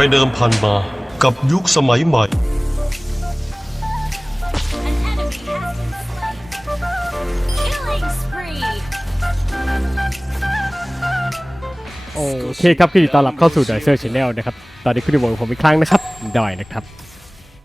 ไปเดิมพันมากับยุคสมัยใหม่ โอเคครับคือต้อนรับเข้าสู่ดอยเซอร์ชาแนลนะครับ ตอนนี้คุณอยู่กับผมอีกครั้งนะครับดอยนะครับ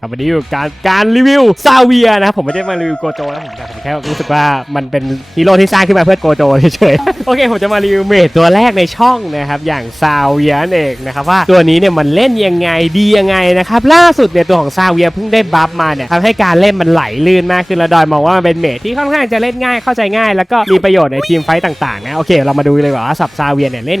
ครับวันนี้อยู่การการรีวิวซาเวียนะครับผมไม่ได้มารีวิวโกโจนะผมแต่ผมแค่รู้สึกว่ามันเป็นฮีโร่ที่สร้างขึ้นมาเพื่อโกโจเฉยๆโอเคผมจะมารีวิวเมทตัวแรกในช่องนะครับอย่างซาเวียนเองนะครับว่าตัวนี้เนี่ยมันเล่นยังไงดียังไงนะครับล่าสุดเนี่ยตัวของซาเวียเพิ่งได้บัฟมาเนี่ยทำให้การเล่นมันไหลลื่นมากขึ้นแล้วดอยมองว่ามันเป็นเมทที่ค่อนข้างจะเล่นง่ายเข้าใจง่าย แล้วก็มีประโยชน์ในทีมไฟต์ต่างๆนะโอเค เรามาดูเลยว่าสับซาเวียเนี่ยเล่น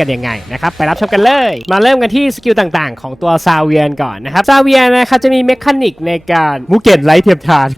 กันยังไงนะครับไปรับชมกันเลย มาเริ่มกันที่สกิลต่างๆ ของตัวซาเวียก่อนนะครับซาเวียนะครับจะมีเมคานิกในการมูเกตไลท์เทียมทาน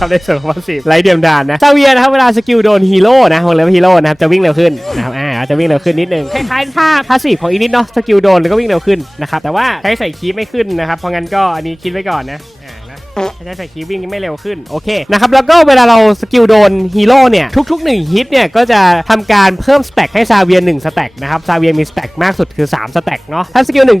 ทำได้เสริมพาสซีฟไลท์เทียมทานนะซาเวียนะครับเวลาสกิลโดนฮีโร่นะวงเล็บฮีโร่นะครับจะวิ่งเร็วขึ้นนะครับอ่าจะวิ่งเร็วขึ้นนิดนึงคล้ายๆท่าพาสซีฟของอีนิดเนาะสกิลโดนแล้วก็วิ่งเร็วขึ้นนะครับแต่ว่าใช้ใส่คีย์ไม่ขึ้นนะครับเพราะงั้นก็อันนี้คิดไว้ก่อนนะอ่านะ ใช้ใส่คีวิ่งไม่เร็วขึ้น โอเคนะครับแล้วก็เวลาเราสกิลโดนฮีโร่เนี่ยทุกๆ 1 ฮิตเนี่ยก็จะทำการเพิ่มสแต็กให้ซาเวียน1สแต็กนะครับซาเวียมีสแต็กมากสุดคือ 3 สแต็กเนาะถ้าสกิล1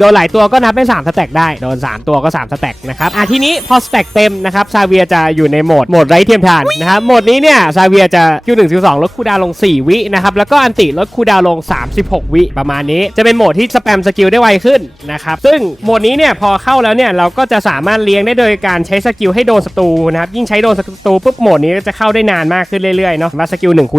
โดนหลายตัวก็นับเป็น3สแต็กได้โดน 3 ตัวก็ 3 สแต็กนะครับอะทีนี้พอสแต็กเต็มนะครับซาเวียจะอยู่ในโหมดโหมดไร้เทียมทานนะครับโหมดนี้เนี่ยซาเวียจะสกิล1สกิล2ลดคูดาวลง 4 วินะครับแล้วก็อันติลดคูดาวลง 36 วิประมาณนี้จะเป็นโหมดที่สแปมสกิลได้ไวขึ้นนะครับซึ่งโหมดนี้เนี่ยพอเข้าแล้วเนี่ยเราก็จะสามารถเลี้ยงได้โดยการใช้สกิลให้โดนศัตรูนะครับยิ่งใช้โดนศัตรูปุ๊บโหมดนี้ก็จะเข้าได้นานมากขึ้นเรื่อยๆเนาะมาสกิลหนึ่งคู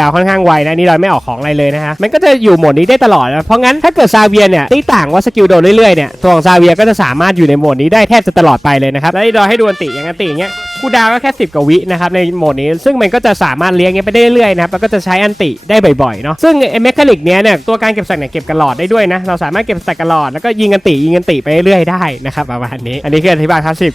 ดาวค่อนข้างไวนะนี่เราไม่ออกของอะไรเลยนะฮะมันก็จะอยู่โหมดนี้ได้ตลอดนะเพราะงั้นถ้าเกิดซาเวียเนี่ยตีต่างว่าสกิลโดนเรื่อยๆเนี่ยตัวของซาเวียก็จะสามารถอยู่ในโหมดนี้ได้แทบจะตลอดไปเลยนะครับแล้วเราให้ดูอันติอย่างอันติอย่างเงี้ย คูดาวก็แค่ 10กว่าวินะครับในโหมดนี้ ซึ่งมันก็จะสามารถเลี้ยงเงี้ยไปได้เรื่อยๆนะครับแล้วก็จะใช้อันติได้บ่อยๆเนาะซึ่งไอ้เมคานิกเนี้ยเนี่ยตัวการเก็บสแต็กเนี่ยเก็บกันหลอดได้ด้วยนะเราสามารถเก็บสแต็กกันหลอดแล้วก็ยิงอันติยิงอันติไปเรื่อยๆได้นะครับประมาณนี้อันนี้คืออธิบายพาสซีฟ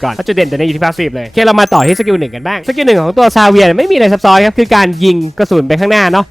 ก่อนเพราะจุดเด่นจะในอยู่ที่พาสซีฟเลยโอเคเรามาต่อที่สกิลหนึ่งกันบ้างสกิลหนึ่งของตัวซาเวียนไม่มีอะไรซับซ้อนครับคือการยิงกระสุนไปข้างหน้าเนาะ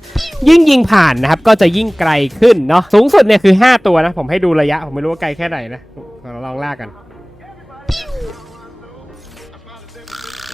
ยิ่งยิงผ่านนะครับก็จะยิ่งไกลขึ้นเนาะสูงสุดเนี่ยคือ 5 ตัวนะผมให้ดูระยะผมไม่รู้ว่าไกลแค่ไหนนะเราลองลากกัน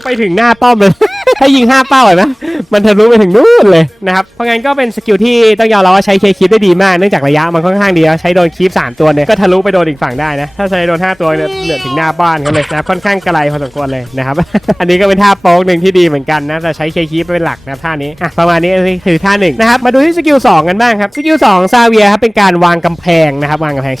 ไปถึงหน้าป้อมเลยถ้ายิงห้าเป้าเห็นไหมมันทะลุไปถึงนู่นเลยนะครับ เพราะงั้นก็เป็นสกิลที่ต้องยอมรับว่าใช้เคคีปได้ดีมาก เนื่องจากระยะมันค่อนข้างดีแล้วใช้โดนคีปสามตัวเนี่ยก็ทะลุไปโดนอีกฝั่งได้นะ ถ้าใช้โดนห้าตัวเนี่ยเหลือถึงหน้าบ้านเขาเลยนะค่อนข้างไกลพอสมควรเลยนะครับ อันนี้ก็เป็นท่าโป๊กหนึ่งที่ดีเหมือนกันนะแต่ใช้เคคีปเป็นหลักนะท่านี้อะประมาณนี้คือท่าหนึ่งนะครับมาดูที่สกิลสองกันบ้างครับสกิลสองซาเวียครับเป็นการวางกำแพงนะครับวางกำแพงเ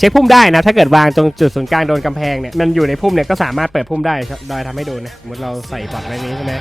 ช็คพุ่มได้นะถ้าเกิดวางตรงจุดศูนย์กลางโดนกำแพงเนี่ยมันอยู่ในพุ่มเนี่ยก็สามารถเปิดพุ่มได้ดอยทำให้ดูนะสมมติเราใส่บอทไว้นี้ใช่ไหม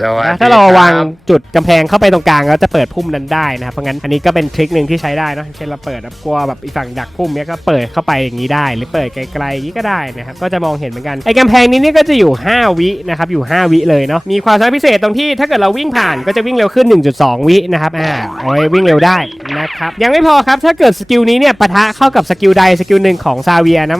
สวัสดีนะถ้าเราคบวางจุดกำแพงเข้าไปตรงกลางก็จะเปิดพุ่มนั้นได้นะครับเพราะงั้นอันนี้ก็เป็นทริคหนึ่งที่ใช้ได้เนอะเช่นเราเปิดแบบกลัวแบบอีกฝั่งดักพุ่มเนี้ยก็เปิดเข้าไปอย่างนี้ได้ หรือเปิดไกลๆอย่างนี้ก็ได้นะครับก็จะมองเห็นเหมือนกันไอ้กำแพงนี้นี่ก็จะอยู่ 5 วินะครับอยู่ 5 วิเลยเนาะมีความสามารถพิเศษตรงที่ถ้าเกิดเราวิ่งผ่านก็จะวิ่งเร็วขึ้น 1.2 วินะครับอ่าเอาไว้วิ่งเร็วได้นะครับยังไม่พอครับถ้าเกิดสกิลนี้เนี่ยปะทะเข้ากับสกิลใดสกิลหนึ่งของซาเวียนะ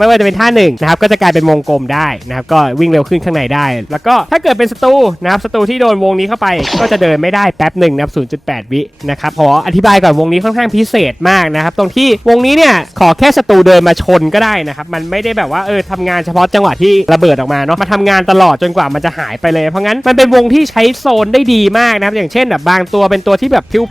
ไม่ว่าจะเป็นท่าหนึ่งนะครับก็จะกลายเป็นวงกลมได้นะครับก็วิ่งเร็วขึ้นข้างในได้ แล้วก็ถ้าเกิดเป็นศัตรูนะครับศัตรูที่โดนดนวงนี้เข้าไปก็จะเดินไม่ได้แป๊บหนึ่งนะครับ0.8 วินะครับขออธิบายก่อนวงนี้ค่อนข้างพิเศษมากนะครับตรงที่วงนี้เนี่ยขอแค่ศัตรูเดินมาชนก็ได้นะครับมันไม่ได้แบบว่าเออทำงานเฉพาะจังหวะที่ระเบิดออกมาเนาะมาทำงานตลอดจนกว่ามันจะหายไปเลยเพราะงั้นมันเป็นวงที่ใช้โซนได้ดีมากนะครับอย่างเช่นแบบบางตัวเป็นตัวที่แบบพ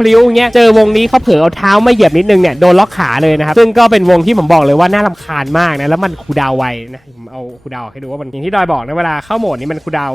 ลิ้วๆเงี้ยเจอวงนี้เขาเผลอเอาเท้ามาเหยียบนิดนึงเนี่ยโดนล็อกขาเลยนะครับซึ่งก็เป็นวงที่ผมบอกเลยว่าน่ารำคาญมากนะแล้วมันคูดาวไวนะผมเอาคูดาวให้ดูว่ามันอย่างที่ดอยบอกนะเวลาเข้าโหมดนี้มันคูดาว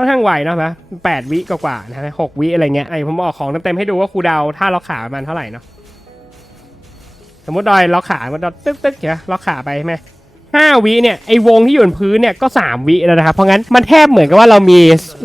ค่อนข้างไวเนาะนะแปดวิกว่าๆนะฮะหกวิอะไรเงี้ยไอผมออกของเต็มๆให้ดูว่าครูดาวถ้าล็อกขาประมาณเท่าไหร่เนาะสมมติดอยล็อกขามันตึ๊กตึ๊กๆเดี๋ยล็อกขาไปใช่ไหมห้าวิเนี่ยไอวงที่อยู่บนพื้นเนี่ยก็สามวิแล้วนะครับเพราะงั้นมันแทบเหมือนกับว่าเรามี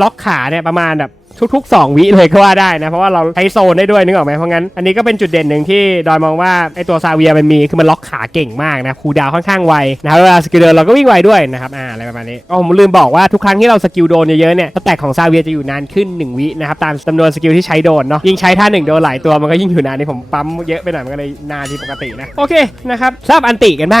ล็อกขาเนี่ยประมาณแบบ ทุกๆ 2 วิเลยก็ว่าได้นะ เพราะว่าเราใช้โซนได้ด้วยนึกออกไหมเพราะงั้นอันนี้ก็เป็นจุดเด่นหนึ่งที่ดอยมองว่าไอตัวซาเวียมันมีคือมันล็อกขาเก่งมากนะคูดาวค่อนข้างไวนะครับเวลาสกิลเดินเราก็วิ่งไวด้วยนะครับอ่าอะไรประมาณนี้อ๋อผมลืมบอกว่าทุกครั้งที่เราสกิลโดนเยอะๆเนี่ยสแต็กของซาเวียจะอยู่นานขึ้น 1 วินะครับตามจำนวนสกิลที่ใช้โดนเนาะยิ่งใช้ท่าหนึ่งโดนหลายตัวมันก็ยิ่งอยู่นานนี่ผมปั๊มเยอะไปหน่อยมันก็เลยนานที่ปกตินะโอเคนะครับทราบอันติกันบ้า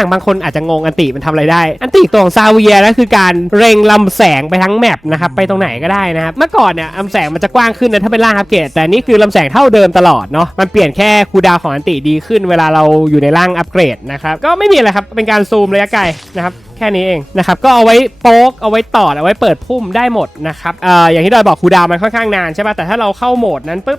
งบางคนอาจจะงงอันติมันทำอะไรได้ อันติตัวของซาเวียนะคือการเร่งลำแสงไปทั้งแมปนะครับไปตรงไหนก็ได้นะครับเมื่อก่อนเนี่ยลำแสงมันจะกว้างขึ้นนะถ้าเป็นล่างอัปเกรดแต่นี่คือลำแสงเท่าเดิมตลอดเนาะมันเปลี่ยนแค่คูดาวของอันติดีขึ้นเวลาเราอยู่ในร่างอัปเกรดนะครับก็ไม่มีอะไรครับเป็นการซูมระยะไกลนะครับ ค่ค่นี้เองนะครับก็เอาไว้โป๊กเอาไว้ตอดเอาไว้เปิดพุ่มได้หมดนะครับเอ่ออย่างที่ดอยบอกคูดาวมันค่อนข้างนานใช่ป่ะแต่ถ้าเราเข้าโหมดนั้นปุ๊บ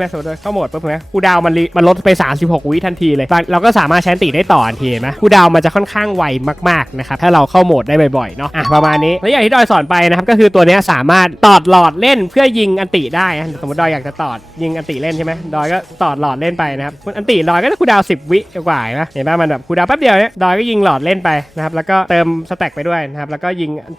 นะสมมติว่าเข้าโหมดปุ๊บนะคูดาวมันรีมันลดไป 36 วิทันทีเลย เราก็สามารถใช้อันติได้ต่อทันทีนไหมคูดาวมันจะค่อนข้างไวมากๆนะครับถ้าเราเข้าโหมดได้บ่อยๆเนาะอะประมาณนี้แล้วอย่างที่ดอยสอนไปนะครับก็คือตัวนี้สามารถตอดหลอดเล่นเพื่อยิงอันติได้นะสมมติดอยอยากจะตอดยิงอันติเล่นใช่ไหมดอยก็ตอดหลอดเล่นไปนะครับอันติดอยก็คูดาว 10 วิกว่าไหมเห็นป่ะมันแบบคูดาวแป๊บเดียวเนี่ยดอยก็ยิงหลอดเล่นไปนะครับแล้วก็เติมสแต็กไปด้วยนะครับแล้วก็ยิงอัน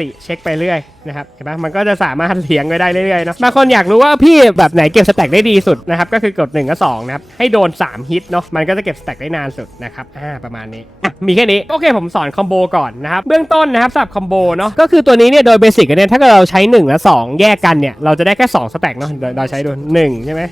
ติเช็คไปเรื่อยนะครับเห็นไหมมันก็จะสามารถเลี้ยงไว้ได้เรื่อยๆเนาะบางคนอยากรู้ว่าพี่แบบไหนเก็บสแต็กได้ดีสุดนะครับก็คือกด1กับ2นะครับให้โดน 3 ฮิตเนาะมันก็จะเก็บสแต็กได้นานสุดนะครับอ่าประมาณนี้มีแค่นี้โอเคผมสอนคอมโบก่อนนะครับเบื้องต้นนะครับสำหรับคอมโบเนาะก็คือตัวนี้เนี่ยโดยเบสิกเนี่ยถ้าเกิดเราใช้ 1 และ 2 แยกกันเนี่ยเราจะได้แค่2สแต็กเนาะเราใช้โดน1ใช่ไหม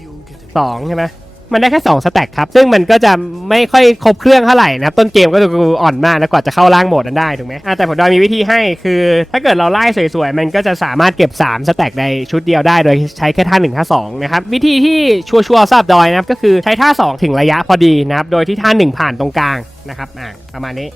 2ใช่ไหม มันได้แค่2สแต็กครับ ซึ่งมันก็จะไม่ค่อยครบเครื่องเท่าไหร่นะครับ ต้นเกมก็จะอ่อนมากนะกว่าจะเข้าล่างโหมดนั้นได้ถูกไหมอะแต่ผมดอยมีวิธีให้คือ ถ้าเกิดเราไล่สวยๆ มันก็จะสามารถเก็บ 3 สแต็กในชุดเดียวได้โดยใช้แค่ท่า1ท่า2นะครับ วิธีที่ชัวร์ๆสำหรับดอยนะครับก็คือใช้ท่า 2 ถึงระยะพอดีนะครับโดยที่ท่า 1 ผ่านตรงกลางนะครับอ่าประมาณนี้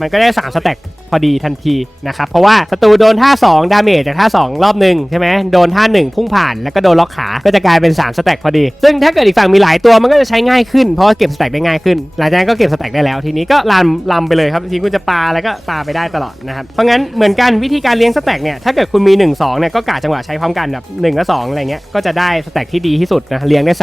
มันก็ได้3สแต็ก พอดีทันทีนะครับเพราะว่าศัตรูโดนท่า 2 ดาเมจจากท่า 2 รอบหนึ่งใช่ไหมโดนท่า 1 พุ่งผ่านแล้วก็โดนล็อกขาก็จะกลายเป็น 3 สแต็กพอดี ซึ่งถ้าเกิดอีกฝั่งมีหลายตัวมันก็จะใช้ง่ายขึ้นเพราะเก็บสแต็กได้ง่ายขึ้น หลังจากนั้นก็เก็บสแต็กได้แล้วทีนี้ก็ลำลำไปเลยครับทีคุณจะปาแล้วก็ปาไปได้ตลอดนะครับเพราะงั้นเหมือนกันวิธีการเลี้ยงสแต็กเนี่ยถ้าเกิดคุณมี 1 2เนี่ยก็กะจังหวะใช้พร้อมกันแบบ1กับ2อะไรเงี้ยก็จะได้สแต็กที่ดีที่สุดนะเลี้ยงได้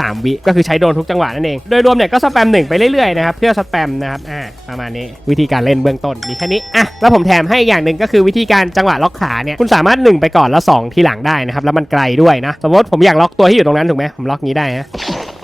3 วิก็คือใช้โดนทุกจังหวะนั่นเองโดยรวมเนี่ยก็สแปมหนึ่งไปเรื่อยๆนะครับเพื่อสแปมนะครับอ่าประมาณนี้วิธีการเล่นเบื้องต้นมีแค่นี้อะแล้วผมแถมให้อีกอย่างหนึ่งก็คือวิธีการจังหวะล็อกขาเนี่ยคุณสามารถ 1 ไปก่อนแล้ว 2 ทีหลังได้นะครับแล้วมันไกลด้วยนะสมมติผมอยากล็อกตัวที่อยู่ตรงนั้นถูกไหมผมล็อกนี้ได้นะ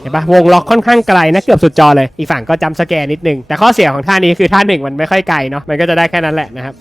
เห็นปะวงล็อกค่อนข้างไกลนะเกือบสุดจอเลย อีกฝั่งก็จำสแกนนิดนึง แต่ข้อเสียของท่านี้คือท่าหนึ่งมันไม่ค่อยไกลเนาะมันก็จะได้แค่นั้นแหละนะครับ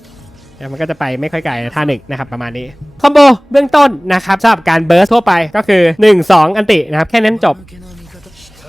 มันก็จะไปไม่ค่อยไกลท่าหนึ่งนะครับประมาณนี้คอมโบเบื้องต้นนะครับสำหรับการเบิร์สทั่วไปก็คือ 1 2 อันตินะครับแค่นั้นจบ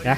นะ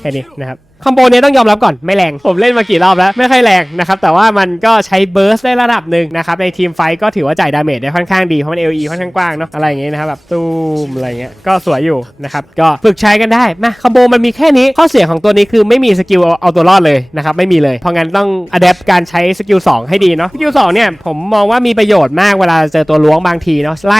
แค่นี้นะครับ คอมโบเนี้ยต้องยอมรับก่อนไม่แรง ผมเล่นมากี่รอบแล้ว ไม่ค่อยแรงนะครับ แต่ว่ามันก็ใช้เบิร์สได้ระดับหนึ่งนะครับ ในทีมไฟท์ก็ถือว่าจ่ายดาเมจได้ค่อนข้างดี เพราะมัน LE ค่อนข้างกว้างเนาะอะไรอย่างเงี้ยนะครับแบบตูมอะไรเงี้ยก็สวยอยู่นะครับก็ฝึกใช้กันได้มาคอมโบมันมีแค่นี้ข้อเสียของตัวนี้คือไม่มีสกิลเอาเอาตัวรอดเลยนะครับไม่มีเลย เพราะงั้นต้องอัดแอปการใช้สกิล2ให้ดีเนาะสกิล2เนี่ยผมมองว่ามีประโยชน์มากเวลาเจอตัวล้วงบางทีเนาะไล่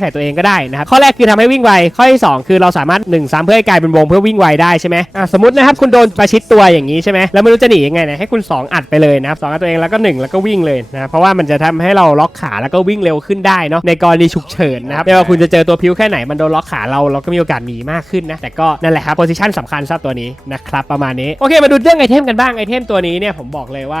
ใส่ตัวเองก็ได้นะครับข้อแรกคือทำให้วิ่งไวข้อที่สองคือเราสามารถ1 3เพื่อให้กลายเป็นวงเพื่อวิ่งไวได้ใช่ไหมอะสมมตินะครับคุณโดนประชิดตัวอย่างนี้ใช่ไหมแล้วไม่รู้จะหนียังไงนี่ยให้คุณ 2 อัดไปเลยนะครับสองอัดตัวเองแล้วก็ 1 แล้วก็วิ่งเลยนะเพราะว่ามันจะทำให้เราล็อกขาแล้วก็วิ่งเร็วขึ้นได้เนาะในกรณีฉุกเฉินนะครับไม่ว่าคุณจะเจอตัวพิ้วแค่ไหนมันโดนล็อกขาเราเราก็มีโอกาสหนีมากขึ้นนะแต่ก็นั่นแหละครับโพซิชันสำคัญสำหรับตัวนี้นะครับประมาณนี้โอเคมาดูเรื่องไอเทมกันบ้างไอเทมตัวนี้เนี่ยผมบอกเลยว่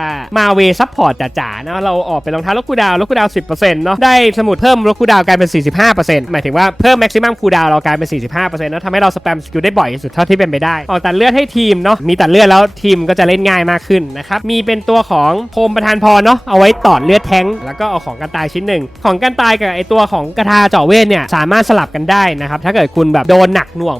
ามาเวซัพพอร์ตจ๋าๆนะเราออกเป็นรองเท้าลดคูดาวน์ลดคูดาวน์10%เนาะได้สมุดเพิ่มลดคูลดาวน์กลายเป็น 45%หมายถึงว่าเพิ่มแม็กซิมัมคูดาวเรากลายเป็น 45%เนาะทำให้เราสแปมสกิลได้บ่อยที่สุดเท่าที่เป็นไปได้ออกตัดเลือดให้ทีมเนาะมีตัดเลือดแล้วทีมก็จะเล่นง่ายมากขึ้นนะครับ มีเป็นตัวของโคมประธานพรเนาะเอาไว้ตอดเลือดแทงแล้วก็เอาของกันตายชิ้นหนึ่ง ของกันตายกับไอตัวของกระทาเจาะเวทเนี่ยสามารถสลับกันได้นะครับ ถ้าเกิดคุณแบบโดนหนักหน่วง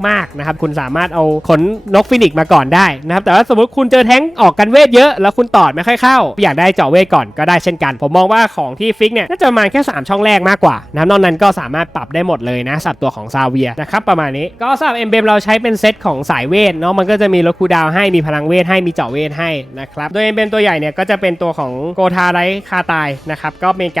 มากๆนะครับ คุณสามารถเอาขนนกฟินิกมาก่อนได้นะครับ แต่ว่าสมมติคุณเจอแทงออกกันเวทเยอะ แล้วคุณตอดไม่ค่อยเข้า อยากได้เจาะเวทก่อนก็ได้เช่นกัน ผมมองว่าของที่ฟิกเนี่ยน่าจะประมาณแค่ 3 ช่องแรกมากกว่านะครับนอกนั้นก็สามารถปรับได้หมดเลยนะสับตัวของซาเวียนะครับประมาณนี้ก็สำหรับเอ็มเบมเราใช้เป็นเซตของสายเวทเนาะมันก็จะมีลดคูดาวให้มีพลังเวทให้มีเจาะเวทให้นะครับโดยเอ็มเบมตัวใหญ่เนี่ยก็จะเป็นตัวของโกทาไรคาตายนะครับก็มีก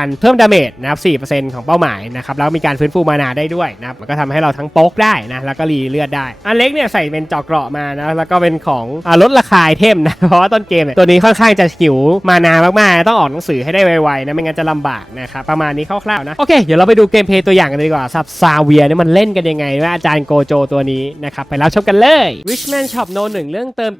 ารเพิ่มดาเมจนะครับ4%ของเป้าหมายนะครับแล้วมีการฟื้นฟูมานาได้ด้วยนะครับมันก็ทำให้เราทั้งโป๊กได้นะแล้วก็รีเลือดได้อันเล็กเนี่ยใส่เป็นเจาะเกราะมานะแล้วก็เป็นของอลดราคาไอเทมนะเพราะว่าต้นเกมเนี่ยตัวนี้ค่อนข้างจะหิวมานามากๆ ต้องออกหนังสือให้ได้ไวๆนะไม่งั้นจะลำบากนะครับประมาณนี้คร่าวๆนะโอเคเดี๋ยวเราไปดูเกมเพย์ตัวอย่างกันดีกว่าสับซาเวียเนี่ยมันเล่นกันยังไงว่าอาจารย์โกโจตัวนี้นะครับไปรับชมกันเลย Richman Shop No 1เรื่องเติม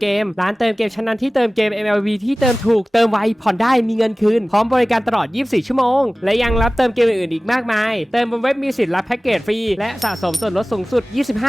เกม ร้านเติมเกมชั้นนำที่เติมเกม MLB ที่เติมถูกเติมไวผ่อนได้มีเงินคืน พร้อมบริการตลอด 24 ชั่วโมง และยังรับเติมเกมอื่นๆอีกมากมาย เติมบนเว็บมีสิทธิ์รับแพ็กเกจฟรี และสะสมส่วนลดสูงสุด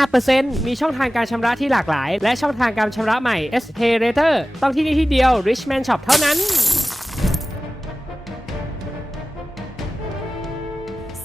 25%มีช่องทางการชำระที่หลากหลาย และช่องทางการชำระใหม่ S Pay Later ต้องที่นี่ที่เดียว Richman Shop เท่านั้น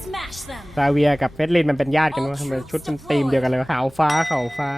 Smash them. ซาเวียกับเฟสลินมันเป็นญาติกันวะทำไมชุดเป็นธีมเดียวกันเลยวะขาวฟ้าขาวฟ้า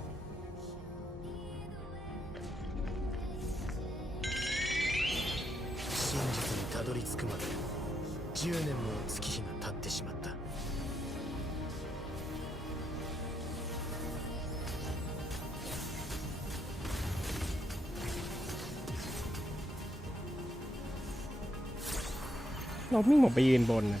เรามิ่งผมไปยืนบนนะ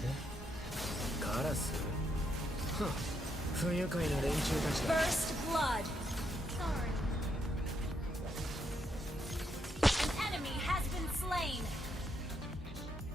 カラスふん不愉快な連中たちだ First blood. Sorry. An enemy has been slain.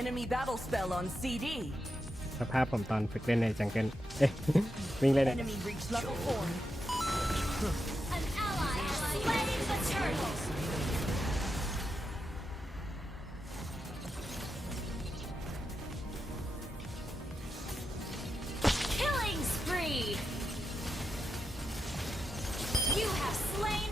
Enemy battle spell on CD. สภาพผมตอนฝึกเล่นในจังเกิลเอ๊ะ วิ่งเล่นเนี่ย Enemy reached level 4. An ally has slain the turtle.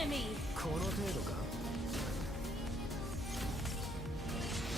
enemy.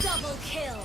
Double kill.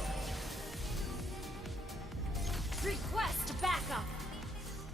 Request backup.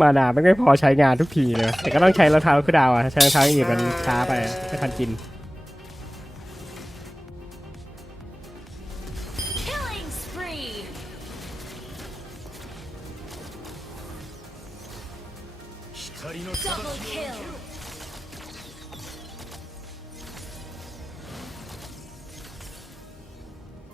มาดาไม่ได้พอใช้งานทุกทีเลย แต่ก็ต้องใช้รองเท้าคือดาวอะ ใช้รองเท้าอีกมันช้าไปไม่ทันกิน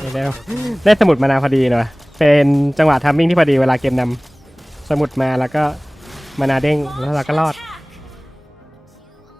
ได้แล้วได้สมุดมานาพอดีเลยว่ะเป็นจังหวะทัมมิ่งที่พอดีเวลาเกมนำสมุดมาแล้วก็มานาเด้งแล้วเราก็รอด Attack.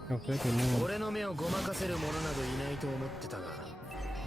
เอาเพื่อถึงนี่ 俺の目をごまかせる者などいないと思ってたが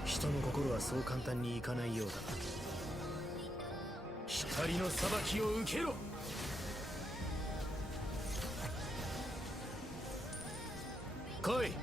人の心はそう簡単にいかないようだ光の裁きを受けろ来い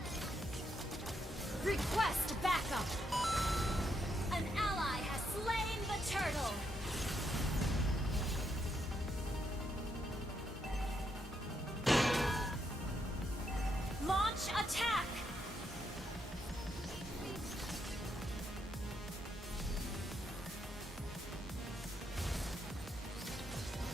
Request backup.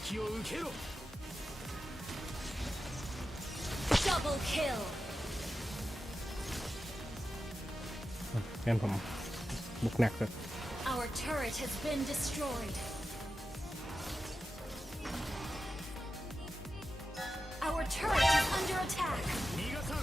きを受けろ Double kill. เพื่อนผมบุกหนักสุด Our turret has been destroyed. Our turret is under attack. 逃がさん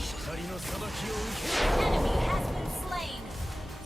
光の裁きを受け Enemy has been slain.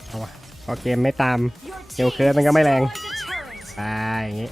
เอาวะพอเกมไม่ตาม Your เดี๋ยว team เคิร์ดมันก็ไม่แรง destroyed the turret. ตายอย่างงี้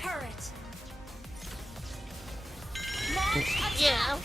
turret. yeah.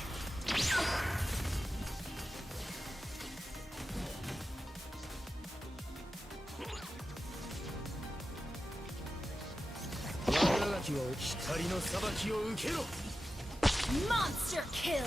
Monster kill!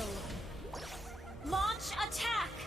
Launch attack!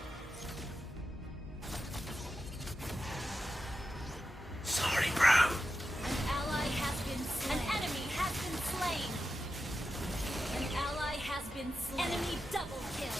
been slain. Enemy double kill.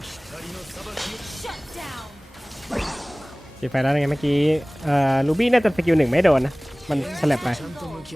光の裁きを Shut down. จีไฟแล้วไงเมื่อกี้เอ่อลูบี้น่าจะสกิลหนึ่งไม่โดนนะ มันฉลับไป ちゃんと向き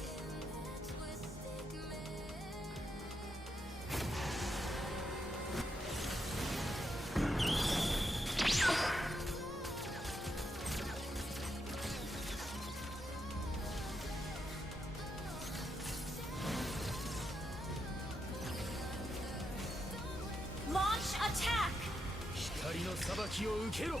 光の裁きを受けろ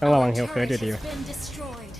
ต้องระวังเฮล Our เคิร์ดอยู่ turret ดี has been destroyed.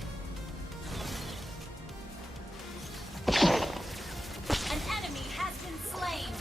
An enemy has been slain.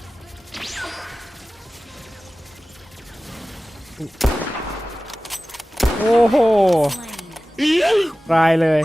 โอ้โห Slain. ตายเลย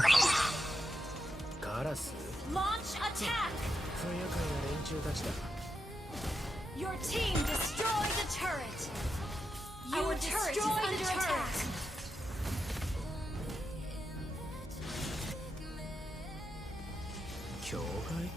境界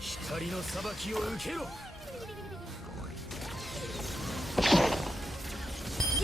光の裁きを受けろ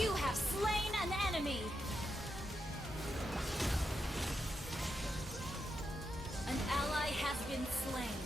You have slain an enemy! An ally has been slain.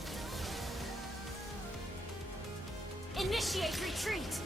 Initiate retreat!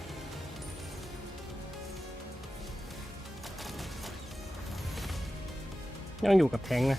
Nhớ nhu cặp thẹn nè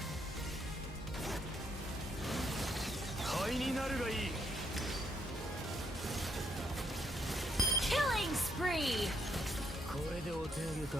これでお手上げか。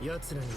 奴らには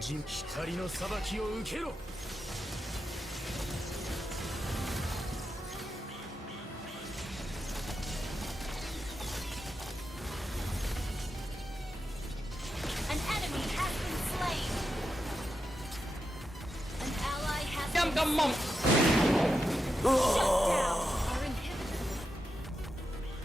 人光の裁きを受けろ。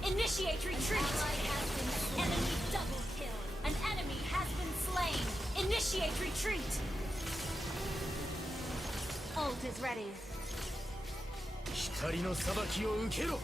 Initiate retreat. Enemy double kill. An enemy has been slain. Initiate retreat. Ult is ready. 光の裁きを受けろ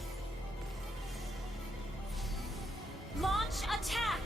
Launch attack.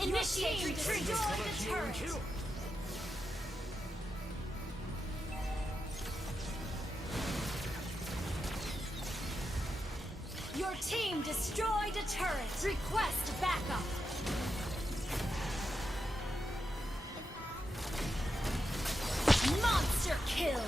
Initiate retreat. Destroy 裁 the きを受け turret. Request backup. Monster kill.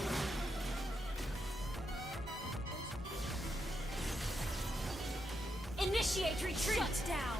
Initiate retreat. Shut down.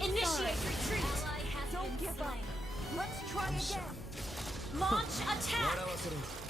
Initiate retreat. Don't give up. Let's try again. Launch attack.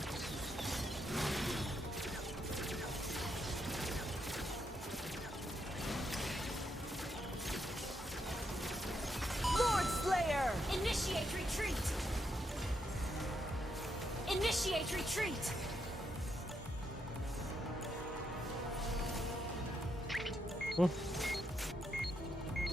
Initiate retreat!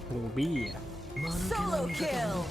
Ruby. Solo kill!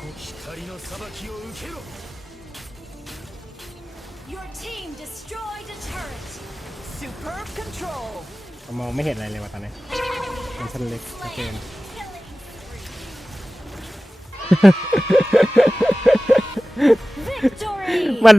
Your team destroyed a turret! Superb control! มองไม่เห็นอะไรเลยว่ะตอนนี้เป็นชั้นเล็กชัดเจน Killing spree. มัน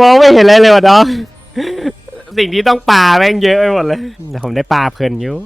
มองไม่เห็นอะไรเลยว่ะน้องสิ่งที่ต้องปาแม่งเยอะไปหมดเลยแต่ผมได้ปลาเพลินอยู่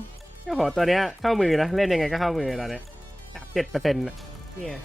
โอ้โหตัวเนี้ยเข้ามือนะ เล่นยังไงก็เข้ามือตอนเนี้ยเจ็ดเปอร์เซ็นต์เนี่ย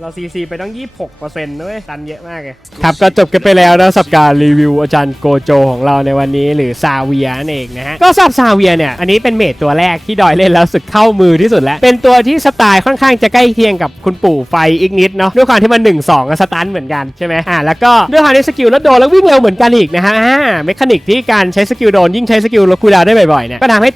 เราซีซีไปต้อง 26เปอร์เซ็นต์ด้วยตันเยอะมากเลยครับก็จบกันไปแล้วนะสับการรีวิวอาจารย์โกโจของเราในวันนี้หรือซาเวียนั่นเองนะฮะ ก็สำหรับซาเวียเนี่ย อันนี้เป็นเมจตัวแรกที่ดอยเล่นแล้วสึกเข้ามือที่สุดแล้ว เป็นตัวที่สไตล์ค่อนข้างจะใกล้เคียงกับคุณปู่ไฟอีกนิดเนาะด้วยความที่มัน 1 2กับสตันเหมือนกันใช่ไหมอ่าแล้วก็ด้วยความที่สกิลแล้วโดนแล้ววิ่งเร็วเหมือนกันอีกนะฮะอ่าเมคานิกที่การใช้สกิลโดนยิ่งใช้สกิลลดคูลดาวน์ได้บ่อยๆเนี่ยก็ทำให้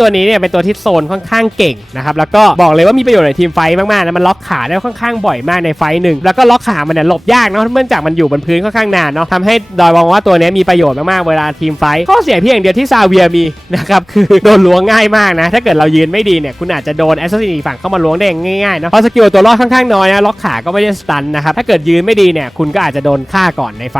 ตัวนี้เนี่ยเป็นตัวที่โซนค่อนข้างเก่งนะครับแล้วก็บอกเลยว่ามีประโยชน์ในทีมไฟมากๆนะมันล็อกขาได้ค่อนข้างบ่อยมากในไฟหนึ่งแล้วก็ล็อกขามันเนี่ยหลบยากเนาะเนื่องจากมันอยู่บนพื้นค่อนข้างนานเนาะทำให้ดอยมองว่าตัวนี้มีประโยชน์มากๆเวลาทีมไฟข้อเสียเพียงเดียวที่ซาเวียมีนะครับคือโดนล้วงง่ายมากนะ ถ้าเกิดเรายืนไม่ดีเนี่ยคุณอาจจะโดนแอสซัสซินอีฝั่งเข้ามาล้วงได้ง่ายๆเนาะเพราะสกิลตัวรอดค่อนข้างน้อยนะล็อกขาก็ไม่ได้สตันนะครับถ้าเกิดยืนไม่ดีเนี่ยคุณก็อาจจะโดนฆ่าก่อนในไฟ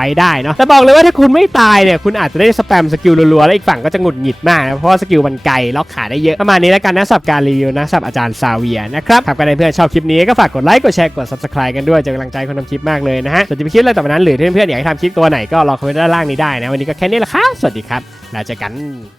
ได้เนาะแต่บอกเลยว่าถ้าคุณไม่ตายเนี่ยคุณอาจจะได้สแปมสกิลรัวๆแล้วอีกฝั่งก็จะหงุดหงิดมากนะเพราะสกิลมันไกลล็อกขาได้เยอะประมาณนี้แล้วกันนะสับการรีวิวนะสับอาจารย์ซาเวียนะครับถ้าใครเพื่อนชอบคลิปนี้ก็ฝากกดไลค์กดแชร์กด subscribe กันด้วยจะกำลังใจคนทำคลิปมากเลยนะฮะส่วนจะไปคิดอะไรต่อไปนั้นหรือเพื่อนๆอยากให้ทำคลิปตัวไหนก็รอคอมเมนต์ด้านล่างนี้ได้นะวันนี้ก็แค่นี้แหละครับสวัสดีครับแล้วเจอกัน